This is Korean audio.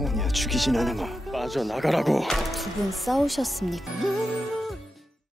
뭐냐 죽이진 않으마 빠져나가라고 두 분 싸우셨습니까?